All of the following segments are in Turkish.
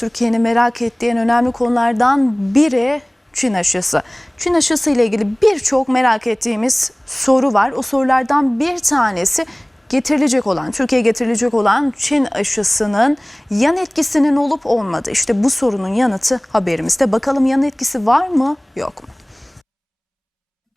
Türkiye'nin merak ettiği en önemli konulardan biri Çin aşısı. Çin aşısı ile ilgili birçok merak ettiğimiz soru var. O sorulardan bir tanesi getirilecek olan, Türkiye'ye getirilecek olan Çin aşısının yan etkisinin olup olmadığı. İşte bu sorunun yanıtı haberimizde. Bakalım yan etkisi var mı yok mu?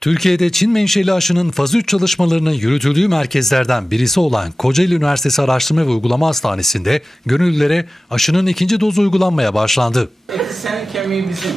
Türkiye'de Çin menşeli aşının faz 3 çalışmalarının yürütüldüğü merkezlerden birisi olan Kocaeli Üniversitesi Araştırma ve Uygulama Hastanesi'nde gönüllülere aşının ikinci dozu uygulanmaya başlandı. Eti senin kemiği bizim.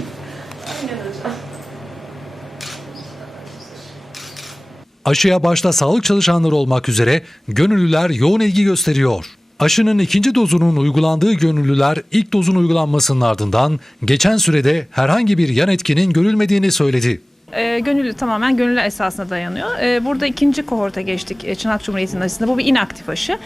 Aşıya başta sağlık çalışanları olmak üzere gönüllüler yoğun ilgi gösteriyor. Aşının ikinci dozunun uygulandığı gönüllüler ilk dozun uygulanmasının ardından geçen sürede herhangi bir yan etkinin görülmediğini söyledi. E, gönüllü tamamen gönüllü esasına dayanıyor. E, burada ikinci kohorta geçtik e, Çanak Cumhuriyeti'nin aşısında. Bu bir inaktif aşı.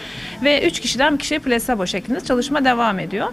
Ve 3 kişiden bir kişiye plasebo şeklinde çalışma devam ediyor.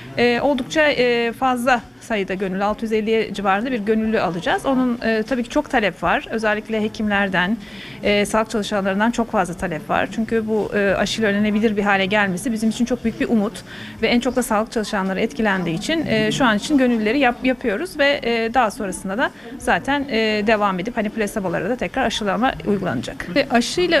E, oldukça e, fazla sayıda gönüllü, 650 civarında bir gönüllü alacağız. Onun e, tabii ki çok talep var. Özellikle hekimlerden, e, sağlık çalışanlarından çok fazla talep var. Çünkü bu e, aşıyla önlenebilir bir hale gelmesi bizim için çok büyük bir umut. Ve en çok da sağlık çalışanları etkilendiği için e, şu an için gönüllüleri yap, yapıyoruz ve e, daha sonrasında da zaten e, devam edip hani plasebolara da tekrar aşılama uygulanacak. Ve aşıyla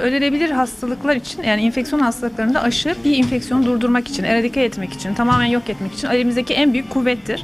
ölenebilir hastalıklar için yani enfeksiyon hastalıklarında aşı bir enfeksiyonu durdurmak için, eradike etmek için, tamamen yok etmek için elimizdeki en büyük kuvvettir.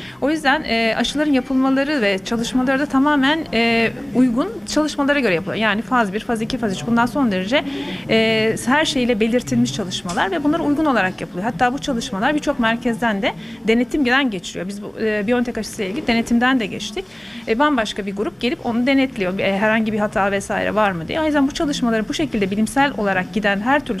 O yüzden e, aşıların yapılmaları ve çalışmaları da tamamen e, uygun çalışmalara göre yapılıyor. Yani faz 1, faz 2, faz 3 bundan son derece e, her şeyle belirtilmiş çalışmalar ve bunlar uygun olarak yapılıyor. Hatta bu çalışmalar birçok merkezden de denetimden geçiriyor. Biz bu e, Biontech aşısı ile ilgili denetimden de geçtik. E, bambaşka bir grup gelip onu denetliyor. E, herhangi bir hata vesaire var mı diye. O yüzden bu çalışmaların bu şekilde bilimsel olarak giden her türlü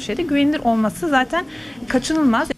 şeyde güvenilir olması zaten kaçınılmaz.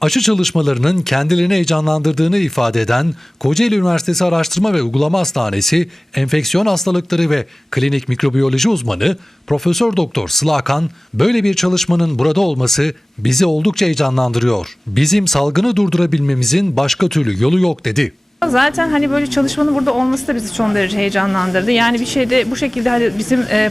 Aşı çalışmalarının kendilerini heyecanlandırdığını ifade eden Kocaeli Üniversitesi Araştırma ve Uygulama Hastanesi Enfeksiyon Hastalıkları ve Klinik Mikrobiyoloji uzmanı Profesör Doktor Sıla Akan, böyle bir çalışmanın burada olması bizi oldukça heyecanlandırıyor. Bizim salgını durdurabilmemizin başka türlü yolu yok dedi. Zaten hani böyle çalışmanın burada olması da bizi son derece heyecanlandırdı. Yani bir şeyde bu şekilde hani bizim e,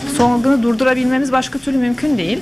salgını durdurabilmemiz başka türlü mümkün değil.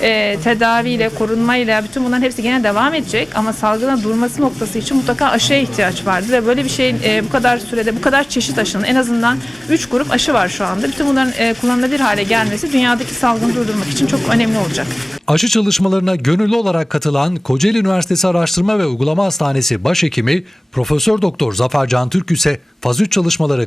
E, tedaviyle, korunmayla bütün bunların hepsi gene devam edecek ama salgına durması noktası için mutlaka aşıya ihtiyaç vardı ve böyle bir şeyin e, bu kadar sürede bu kadar çeşit aşının en azından 3 grup aşı var şu anda. Bütün bunların e, kullanılabilir hale gelmesi dünyadaki salgını durdurmak için çok önemli olacak. Aşı çalışmalarına gönüllü olarak katılan Kocaeli Üniversitesi Araştırma ve Uygulama Hastanesi Başhekimi Profesör Doktor Zafer Can Türk ise faz 3 çalışmaları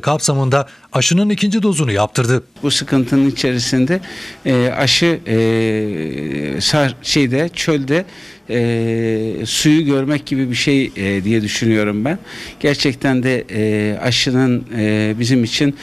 kapsamında aşının ikinci dozunu yaptırdı. Bu sıkıntının içerisinde e, aşı e, sar, şeyde çölde e, suyu görmek gibi bir şey e, diye düşünüyorum ben. Gerçekten de e, aşının e, bizim için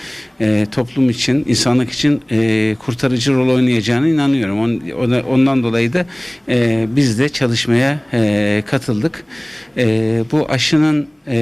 e, toplum için, insanlık için e, kurtarıcı rol oynayacağına inanıyorum. On, ona- ondan dolayı da e, biz de çalışmaya e, katıldık. E, bu aşının e,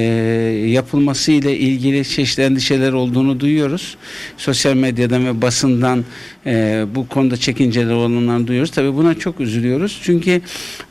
yapılması ile ilgili çeşitli endişeler olduğunu duyuyoruz. Sosyal medyadan ve basından e, bu konuda çekinceler olanlarını duyuyoruz. Tabii buna çok üzülüyoruz. Çünkü e,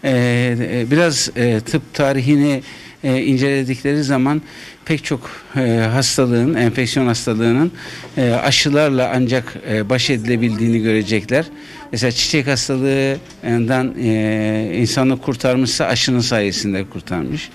e, biraz e, tıp tarihini e, inceledikleri zaman pek çok e, hastalığın, enfeksiyon hastalığının e, aşılarla ancak e, baş edilebildiğini görecekler. Mesela çiçek hastalığından e, insanı kurtarmışsa aşının sayesinde kurtarmış.